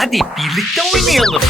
Hadi birlikte oynayalım.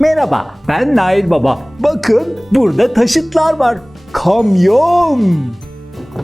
Merhaba, ben Nail Baba. Bakın burada taşıtlar var. Kamyon.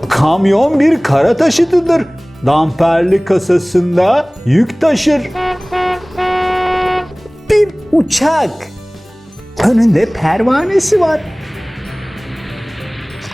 Kamyon bir kara taşıtıdır. Damperli kasasında yük taşır. Bir uçak. Önünde pervanesi var.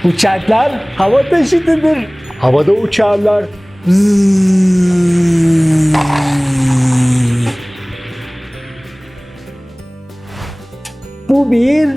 Uçaklar hava taşıtıdır. Havada uçarlar. Zzzz. Bu bir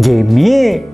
gemi.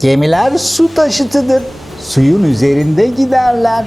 Gemiler su taşıtıdır. Suyun üzerinde giderler.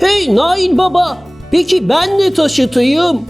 Hey Nail Baba, peki ben ne taşıtayım?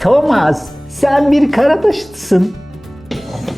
Thomas, sen bir kara taşıtısın.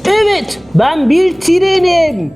Evet, ben bir trenim.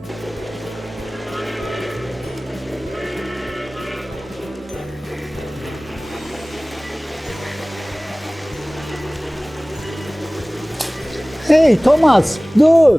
Hey Thomas, dur.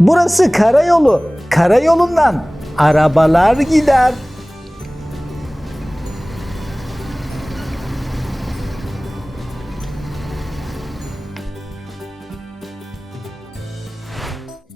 Burası karayolu. Karayolundan arabalar gider.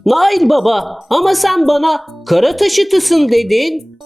Nail Baba, ama sen bana kara taşıtısın dedin.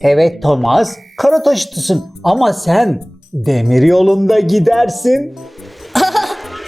Evet Thomas, kara taşıtısın ama sen demir yolunda gidersin.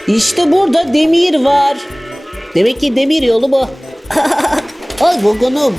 İşte burada demir var. Demek ki demir yolu bu. Ay vagonum.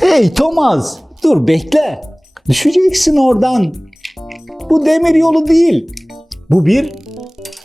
Hey Thomas, dur bekle. Düşeceksin oradan. Bu demir yolu değil. Bu bir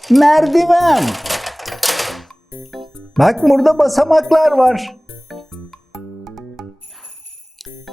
merdiven. Bak burada basamaklar var.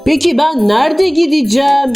Peki ben nerede gideceğim?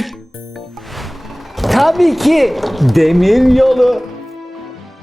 Tabii ki demir yolu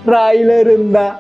raylarında.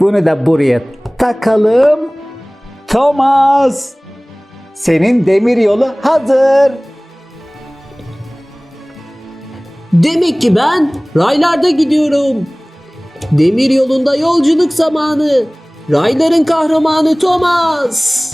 Bunu da buraya takalım. Thomas, senin demir yolu hazır. Demek ki ben raylarda gidiyorum. Demir yolunda yolculuk zamanı. Rayların kahramanı Thomas.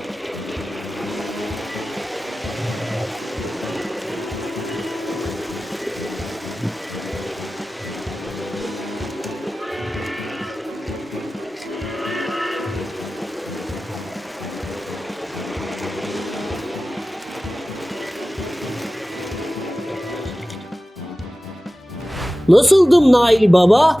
Nasıldım Nail Baba?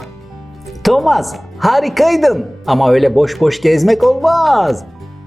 Thomas, harikaydın. Ama öyle boş boş gezmek olmaz.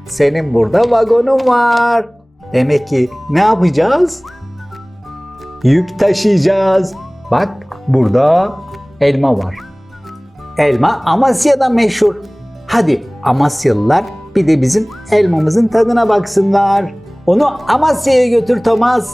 Senin burada vagonun var. Demek ki ne yapacağız? Yük taşıyacağız. Bak burada elma var. Elma Amasya'da meşhur. Hadi Amasyalılar bir de bizim elmamızın tadına baksınlar. Onu Amasya'ya götür Thomas.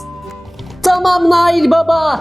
Tamam Nail Baba.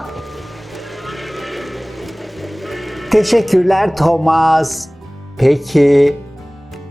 Teşekkürler Thomas. Peki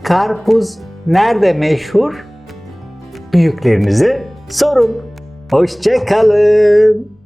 karpuz nerede meşhur? Büyüklerinize sorun. Hoşçakalın.